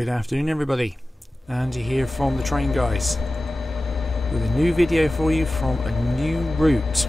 Good afternoon everybody, Andy here from the Train Guys with a new video for you from a new route.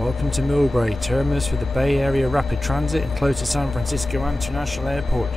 Welcome to Millbrae, terminus for the Bay Area Rapid Transit and close to San Francisco International Airport.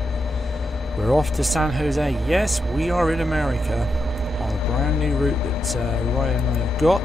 We're off to San Jose. Yes, we are in America on a brand new route that uh, Ryan and I have got.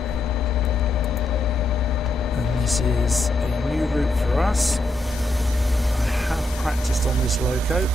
And this is a new route for us. I have practiced on this loco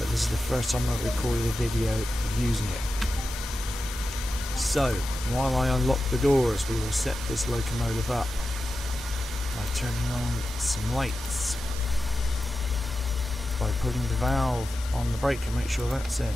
but this is the first time I've recorded a video using it. So, while I unlock the doors, we will set this locomotive up by turning on some lights, by putting the valve on the brake and make sure that's in.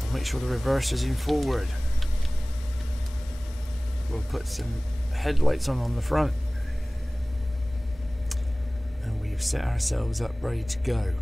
We'll make sure the reverse is in forward. We'll put some headlights on on the front. And we've set ourselves up ready to go.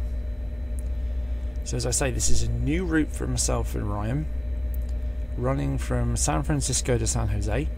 So as I say, this is a new route for myself and Ryan, running from San Francisco to San Jose.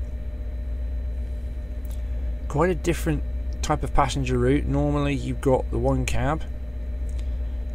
Quite a different type of passenger route. Normally you've got the one cab.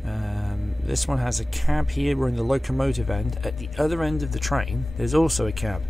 Um, this one has a cab here, we're in the locomotive end. At the other end of the train, there's also a cab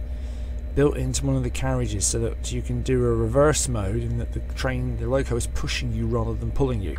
built into one of the carriages so that you can do a reverse mode and that the train, the loco is pushing you rather than pulling you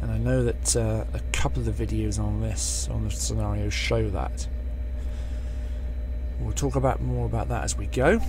and I know that uh, a couple of the videos on this, on the scenario, show that. We'll talk about more about that as we go.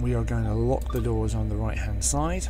We are going to lock the doors on the right hand side.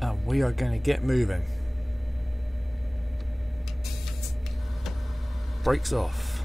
And we are going to get moving. Brakes off.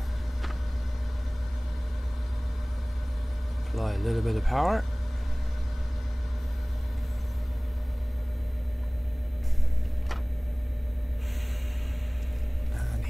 Apply a little bit of power.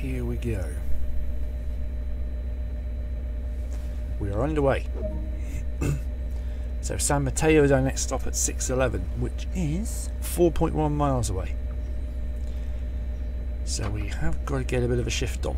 Here we go. We are underway. so San Mateo is our next stop at 611, which is 4.1 miles away. So we have got to get a bit of a shift on.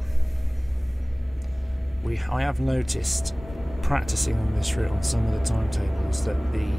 We, I have noticed practicing on this route on some of the timetables that the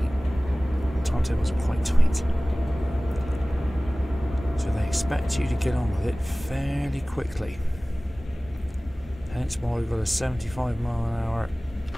timetables are quite tight. So they expect you to get on with it fairly quickly. Hence why we've got a 75 mile an hour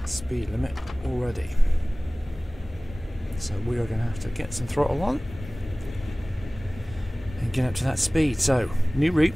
speed limit already. So we are going to have to get some throttle on and get up to that speed. So, new route,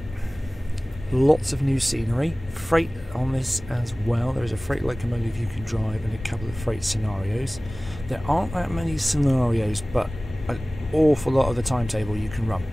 lots of new scenery, freight on this as well. There is a freight locomotive you can drive and a couple of freight scenarios. There aren't that many scenarios, but an awful lot of the timetable you can run.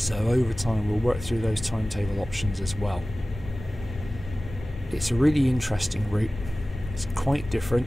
So over time we'll work through those timetable options as well. It's a really interesting route. It's quite different.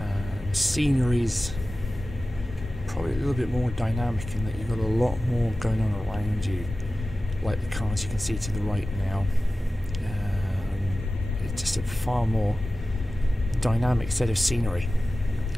Um, scenery's probably a little bit more dynamic in that you've got a lot more going on around you, like the cars you can see to the right now. Um, it's just a far more dynamic set of scenery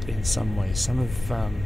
in some ways. Some of um,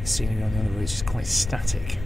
the scenery on the other routes is quite static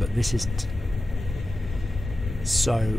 but this isn't. So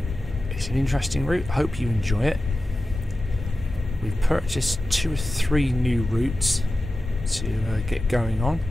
it's an interesting route. Hope you enjoy it. We've purchased two or three new routes to uh, get going on.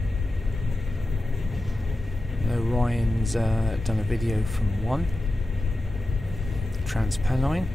I know Ryan's uh, done a video from one. Transpennine.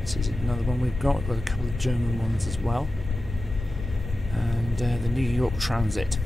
This is another one we've got. We've got a couple of German ones as well. And uh, the New York Transit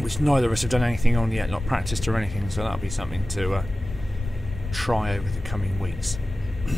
which neither of us have done anything on yet, not practiced or anything, so that'll be something to uh, try over the coming weeks.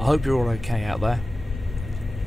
I hope you're all okay out there.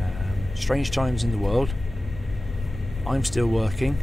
Um, strange times in the world. I'm still working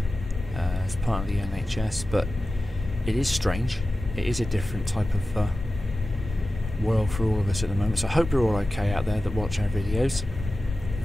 uh, as part of the NHS, but it is strange. It is a different type of uh, world for all of us at the moment. So I hope you're all okay out there that watch our videos.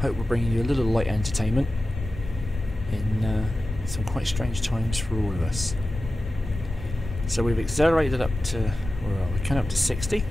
Hope we're bringing you a little light entertainment in uh, some quite strange times for all of us. So we've accelerated up to, where are we? Kind of up to 60.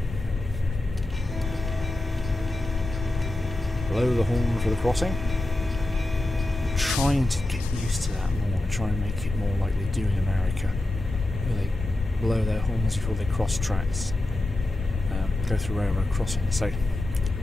Blow the horn for the crossing. I'm trying to get used to that more, try and make it more like they do in America, where they blow their horns before they cross tracks, um, go through railroad crossing. So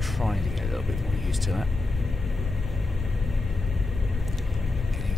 trying to get a little bit more used to that.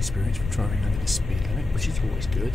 Experience from driving under the speed limit, which is always good.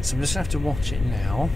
So I'm just going to have to watch it now.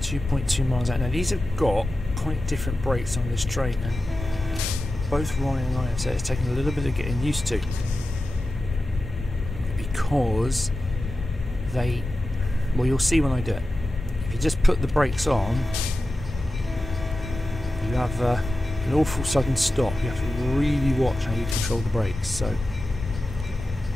2.2 miles out. Now these have got quite different brakes on this train and both Ryan and I have said it's taken a little bit of getting used to because they well you'll see when I do it if you just put the brakes on you have uh, an awful sudden stop you have to really watch how you control the brakes so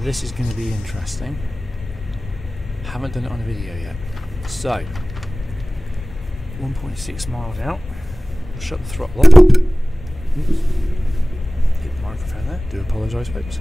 this is going to be interesting. Haven't done it on a video yet. So 1.6 miles out. Shut the throttle up Oops. hit the microphone there. Do apologise folks.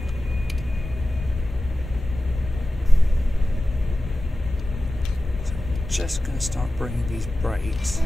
Just going to start bringing these brakes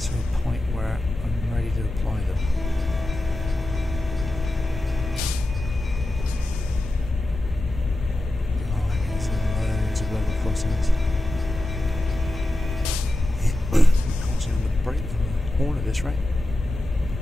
to a point where I'm ready to apply them. Of level crossings. On the brake horn at this rate.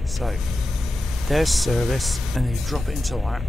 So, there's service, and then you drop it into lap.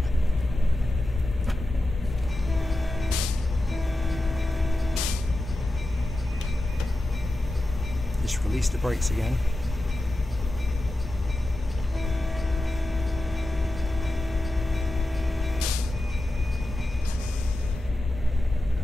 Just release the brakes again.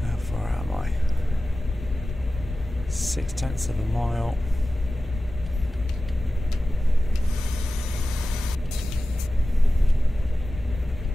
How far am I? Six of a mile.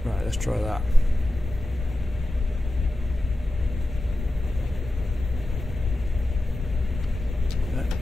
Right, let's try that.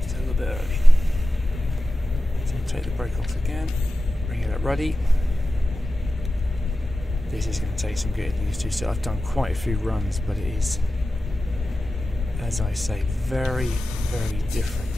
Still a little bit early. Take the brake off again, bring it up ready. This is going to take some getting used to. So I've done quite a few runs, but it is, as I say, very, very different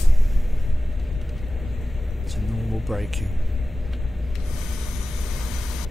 to normal braking.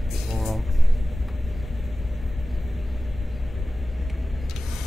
Bit more on.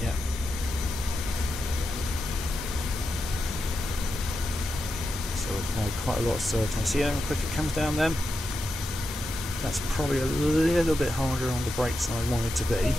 Yeah. So we've made quite a lot of surface. See how quick it comes down then? That's probably a little bit harder on the brakes than I wanted to be.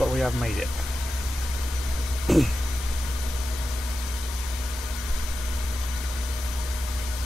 But we have made it.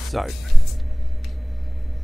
So,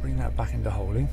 bring that back into holding.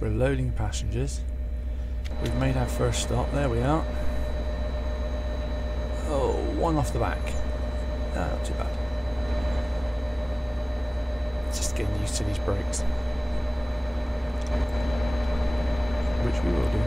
We're loading passengers. We've made our first stop. There we are. Oh, one off the back. No, not too bad. Just getting used to these brakes. Which we will do.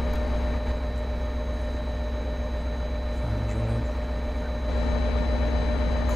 Fans running.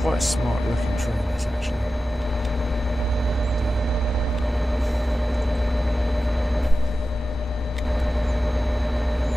Quite a smart looking train this actually.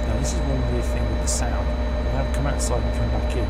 Now this is one weird thing with the sound. When I come outside and come back in,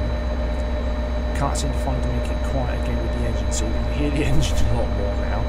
can't seem to find to make it quiet again with the engine, so you can hear the engine a lot more now.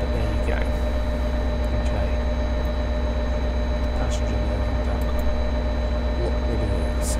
But there you go. Okay. Passenger loading done. What it is.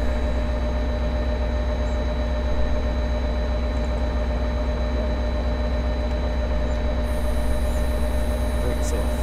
Brakes off.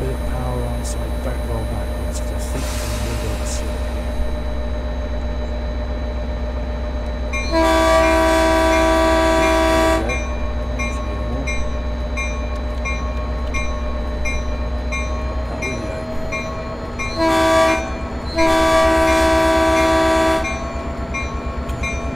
Bit of power on so I don't roll backwards because I think I'm in the middle of the slope.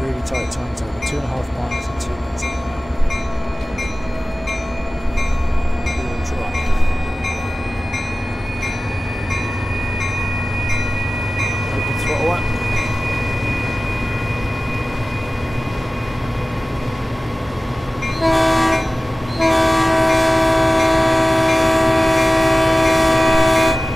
Really tight time table, two and a half miles and two minutes. We'll try. Open throttle up.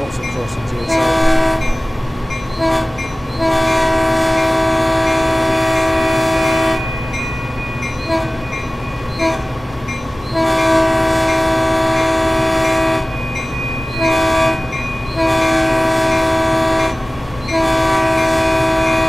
Lots of crossings here. So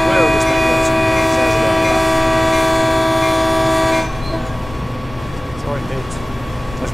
Well, just make lots of noise, how's about that?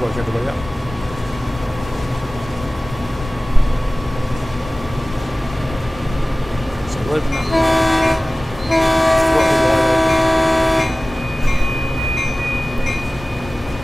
woke everybody up. Open.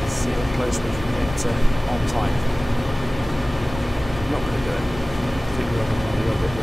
See can get uh, on time. I'm not going to do it. A little bit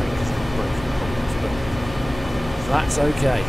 that's okay.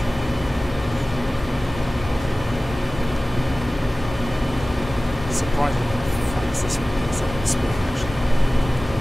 Surprisingly fast this one gets up in speed actually.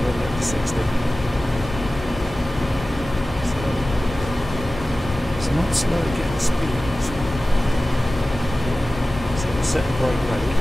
We're already up to 60. So, it's not slow getting speed. So we're set and brake ready.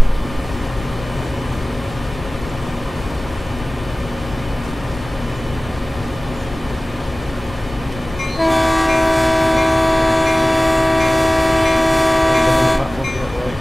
Platform the other way.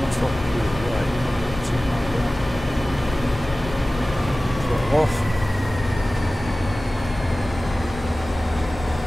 Not stopping you the way. Too high down. Throttle off.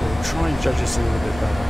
We'll try and judge this a little bit better.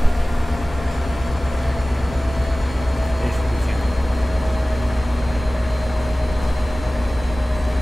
If we can.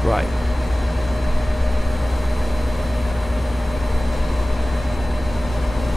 Right.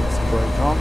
Let's brake on.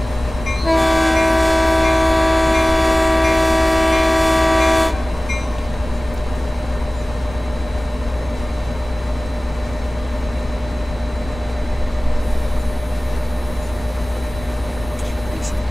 Decent.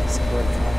Let's brake on.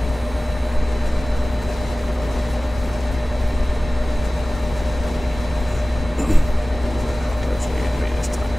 Close we can be this time.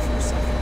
For a second.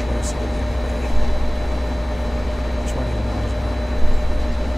Close we can be. 20 miles an hour.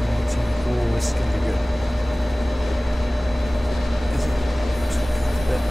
19. Oh, this is going to be good. Is it? Looks like quite a bit.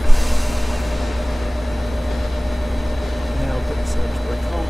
Now I'll put the service brake on.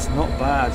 That's not bad.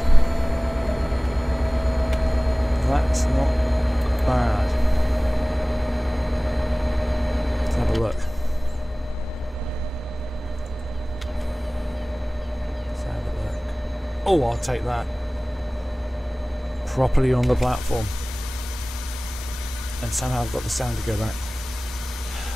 That's not bad. Let's have a look. Let's have a look. Oh, I'll take that. Properly on the platform. And somehow I've got the sound to go back.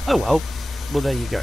Oh well. Well, there you go.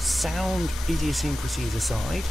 Sound idiosyncrasies aside,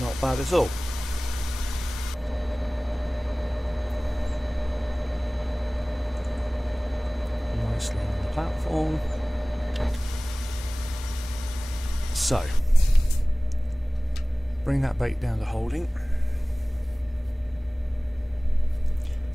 not bad at all. Nicely on the platform. So, bring that bait down to holding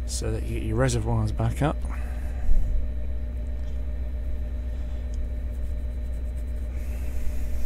so that you get your reservoirs back up.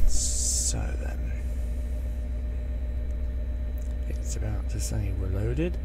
So then, it's about to say we're loaded.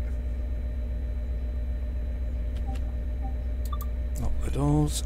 Lock the doors.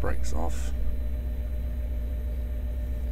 Brakes off.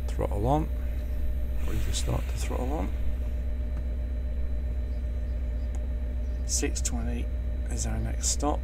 Throttle on. Or you can start the throttle on. 620 is our next stop.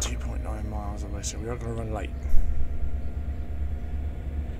2.9 miles away, so we are going to run late.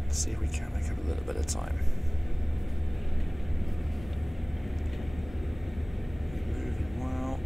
Let's see if we can make up a little bit of time. Moving well.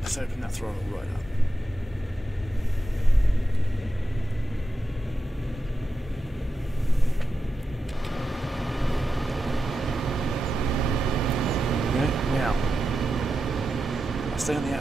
Let's open that throttle right up. Okay, now,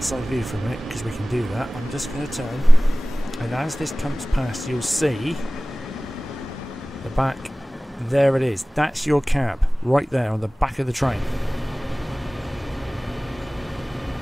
The outside view from it because we can do that. I'm just going to turn, and as this comes past, you'll see the back. There it is. That's your cab right there on the back of the train.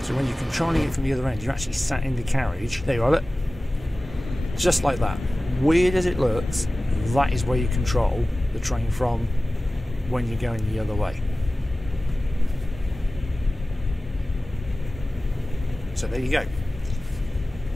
So when you're controlling it from the other end, you're actually sat in the carriage. There you are. Look. Just like that. Weird as it looks, that is where you control the train from when you're going the other way. So there you go.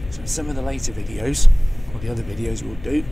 So some of the later videos, or the other videos we'll do,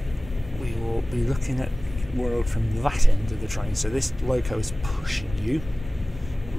we will be looking at world from that end of the train. So this loco is pushing you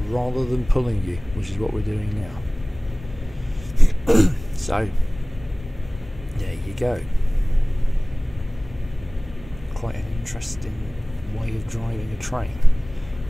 rather than pulling you, which is what we're doing now. so there you go. Quite an interesting way of driving a train.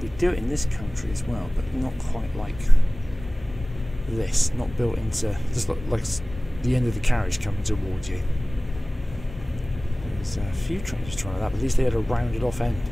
We do it in this country as well, but not quite like this. Not built into just like, like the end of the carriage coming towards you. There's a few trains trying that, but at least they had a rounded off end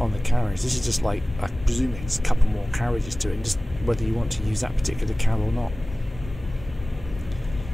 on the carriage. This is just like, I presume it's a couple more carriages to it, and just whether you want to use that particular cab or not.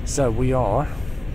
So we are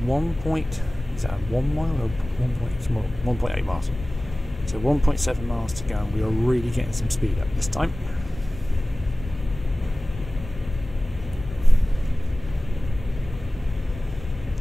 one point, is that one mile or one point, 1.8 miles? So 1.7 miles to go, and we are really getting some speed up this time.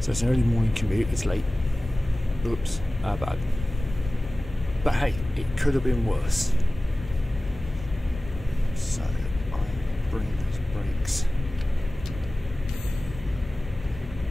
So it's an early morning commute, it's late. Oops, ah bad. But hey, it could have been worse. So I'm bringing those brakes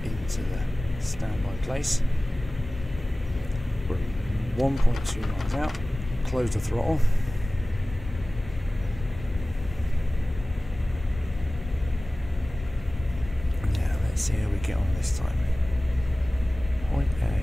into the standby place. We're 1.2 miles out. Close the throttle. Let's see how we get on this time. Point A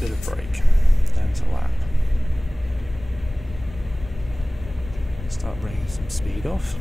bit of brake down to lap. Start bringing some speed off.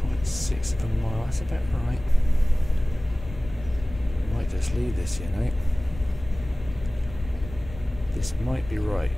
Point six of a mile, that's about right. Might just leave this, you know. This might be right.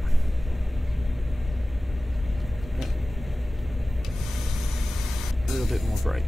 a little bit more brake.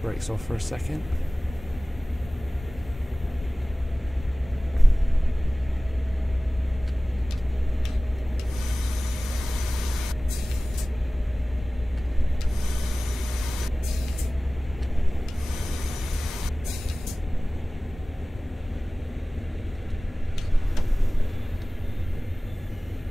brakes off for a second.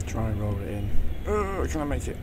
Try and roll it in. Oh, can I make it?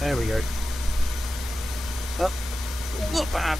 There we go. Oh, not bad.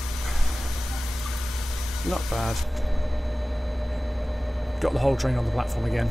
Not bad. Got the whole train on the platform again.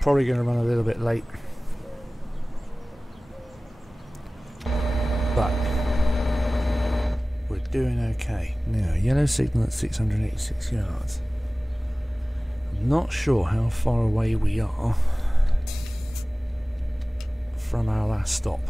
Probably going to run a little bit late. But we're doing okay. Now, yellow signal at 686 yards. I'm not sure how far away we are from our last stop.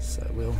So we'll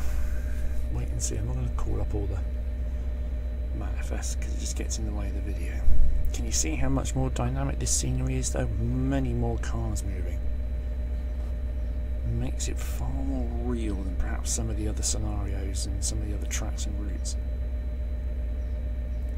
wait and see. I'm not going to call up all the manifests because it just gets in the way of the video. Can you see how much more dynamic this scenery is though? Many more cars moving. Makes it far more real than perhaps some of the other scenarios and some of the other tracks and routes.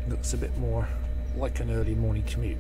Looks a bit more like an early morning commute.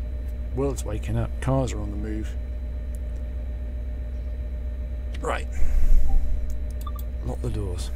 World's waking up, cars are on the move. Right. Lock the doors.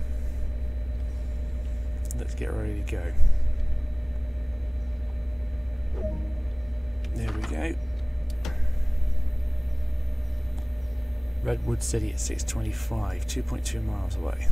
Let's get ready to go. There we go. Redwood City at 625, 2.2 miles away.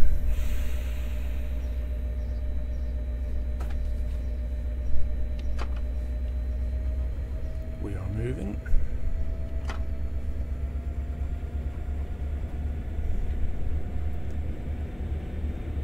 We are moving.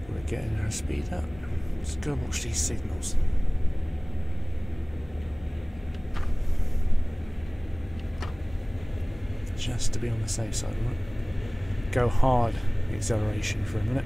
We're getting our speed up. Let's go watch these signals. Just to be on the safe side, right? Go hard acceleration for a minute.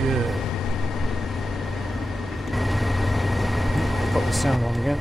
good. I've got the sound on again.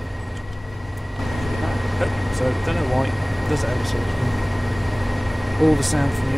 Oh, so don't know why. It does it ever so often. All the sound from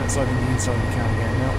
inside the car again now.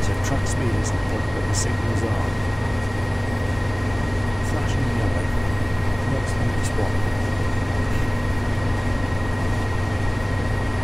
So track speed isn't the but the signals are. Flashing yellow. What's the next one?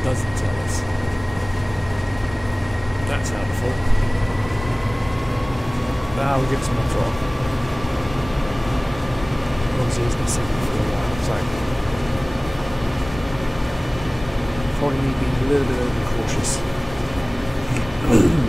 Doesn't tell us. That's helpful. Now we'll give some more throttle. Obviously it's been signal for a while, probably being a little bit over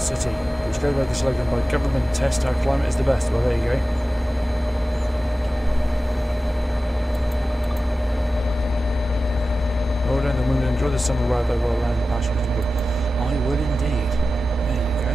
City, which goes by the slogan by government test our climate is the best. Well, there you go. Roll down the window, enjoy the summer ride over our land passion. I would indeed. There you go.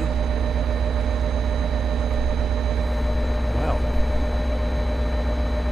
Well.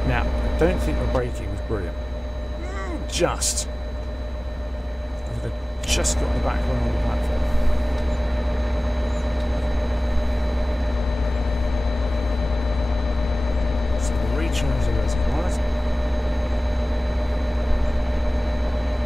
Now, I don't think the braking was brilliant. Just. I've just got the back one on the platform. The the reservoirs.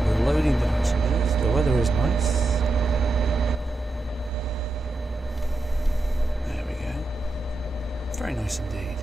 We're loading the passengers. The weather is nice. There we go. Very nice indeed.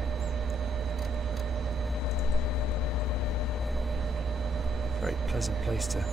Very pleasant place to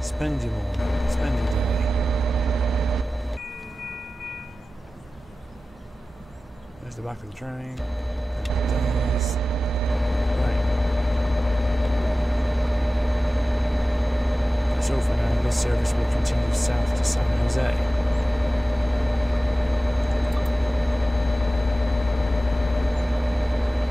spend your morning, spend your day. There's the back of the train. Does. Right. Now. This service will continue south to San Jose.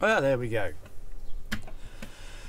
Well, there we go.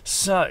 So,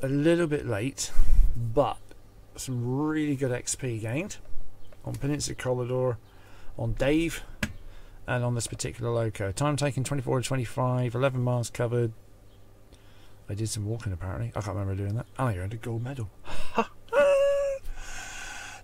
a little bit late, but some really good XP gained on Peninsula Corridor, on Dave, and on this particular loco. Time taken 24 to 25, 11 miles covered. I did some walking apparently. I can't remember doing that. And I earned a gold medal.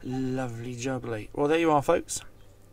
Lovely jubbly. Well, there you are, folks.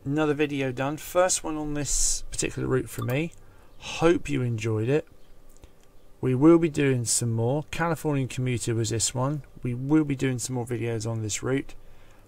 Another video done. First one on this particular route for me. Hope you enjoyed it. We will be doing some more. Californian Commuter was this one. We will be doing some more videos on this route.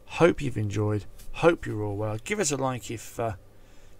Hope you've enjoyed. Hope you're all well. Give us a like if uh,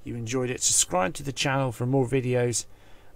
you enjoyed it. Subscribe to the channel for more videos.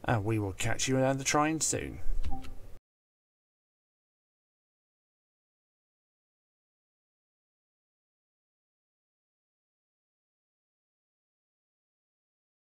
And we will catch you down the train soon.